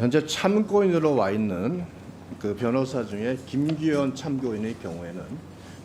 현재 참고인으로 와 있는 그 변호사 중에 김기현 참고인의 경우에는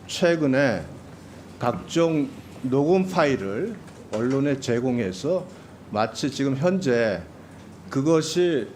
최근에 각종 녹음 파일을 언론에 제공해서 마치 지금 현재 그것이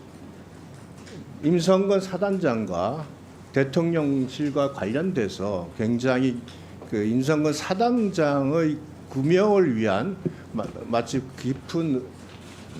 임성근 사단장과 대통령실과 관련돼서 굉장히 그 임성근 사단장의 구명을 위한 마, 마치 깊은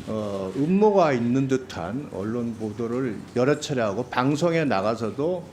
어, 음모가 있는 듯한 언론 보도를 여러 차례 하고 방송에 나가서도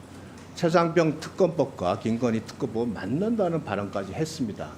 최상병 특검법과 김건희 특검법 맞는다는 발언까지 했습니다.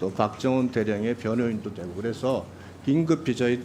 또 박정훈 대령의 변호인도 되고 그래서 긴급히 저희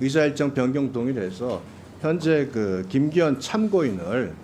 의사 일정 변경 동의를 해서 현재 그 김기현 참고인을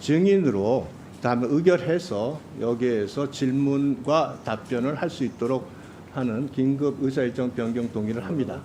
증인으로 다음에 의결해서 여기에서 질문과 답변을 할 수 있도록 하는 긴급 의사 일정 변경 동의를 합니다.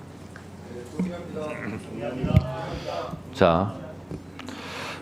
자,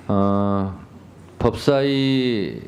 어, 법사위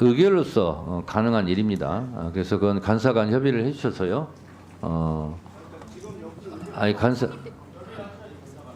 의결로서 어, 가능한 일입니다. 아, 그래서 그건 간사 간 협의를 해주셔서요. 어, 아니 간사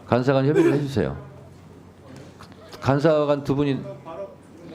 간사 간 협의를 해주세요. 간사 간 두 분이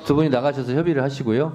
두 분이 나가셔서 협의를 하시고요.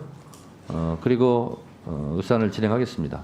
어, 그리고 어, 의산을 진행하겠습니다.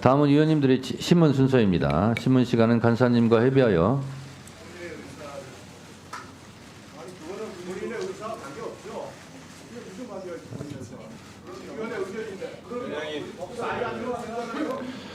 다음은 위원님들의 지- 신문 순서입니다. 신문 시간은 간사님과 협의하여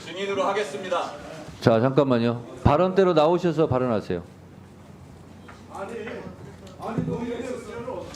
증인으로 하겠습니다. 자 잠깐만요. 발언대로 나오셔서 발언하세요.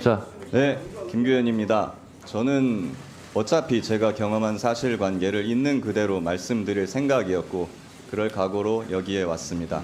자, 네, 김규현입니다. 저는 어차피 제가 경험한 사실관계를 있는 그대로 말씀드릴 생각이었고 그럴 각오로 여기에 왔습니다.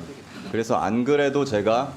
그래서 안 그래도 제가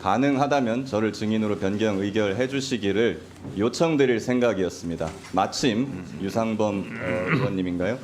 가능하다면 저를 증인으로 변경 의결해 주시기를 요청드릴 생각이었습니다. 마침 유상범 어, 의원님인가요?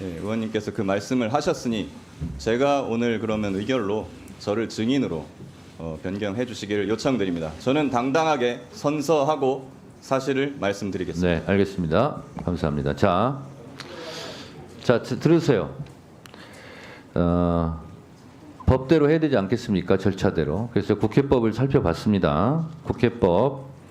네, 의원님께서 그 말씀을 하셨으니 제가 오늘 그러면 의결로 저를 증인으로 어, 변경해 주시기를 요청드립니다. 저는 당당하게 선서하고 사실을 말씀드리겠습니다. 네, 알겠습니다. 감사합니다. 자, 자 드- 들으세요. 어, 법대로 해야 되지 않겠습니까? 절차대로. 그래서 국회법을 살펴봤습니다. 국회법,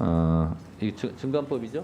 어, 이 증- 증감법이죠?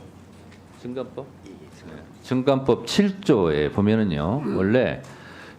증감법? 네. 증감법 7조에 보면은요, 원래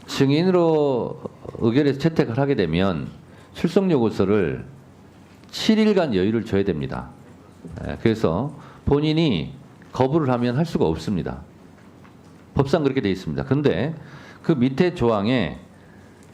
증인으로 의결해서 채택을 하게 되면 출석 요구서를 7일간 여유를 줘야 됩니다. 예, 그래서 본인이 거부를 하면 할 수가 없습니다. 법상 그렇게 되어 있습니다. 근데 그 밑에 조항에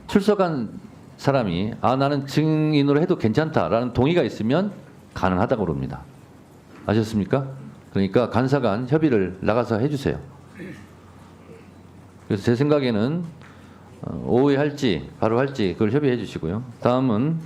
출석한 사람이 아 나는 증인으로 해도 괜찮다라는 동의가 있으면 가능하다고 그럽니다. 아셨습니까? 그러니까 간사간 협의를 나가서 해주세요. 그래서 제 생각에는 어, 오후에 할지 바로 할지 그걸 협의해 주시고요. 다음은